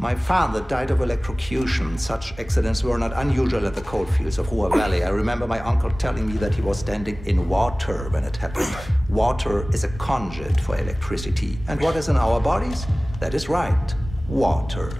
My father died of electrocution. Such accidents were not unusual at the coalfields of Hua Valley. I remember my uncle telling me that he was standing in water when it happened. Water is a conduit for electricity. And what is in our bodies? That is right, water.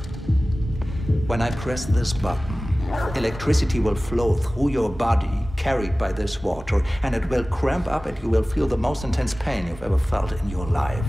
When I press this button, electricity will flow through your body, carried by this water, and it will cramp up and you will feel the most intense pain you've ever felt in your life.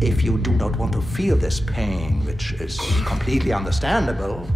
If you do not want to feel this pain, which is completely understandable,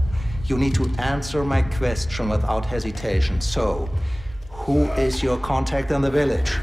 you need to answer my question without hesitation. So, who is your contact in the village?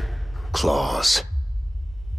Claus.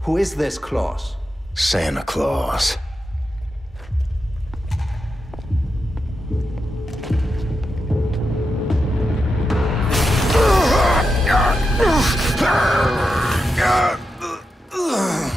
Who is this Claus? Santa Claus.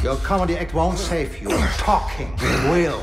Your comedy act won't save you. Talking will.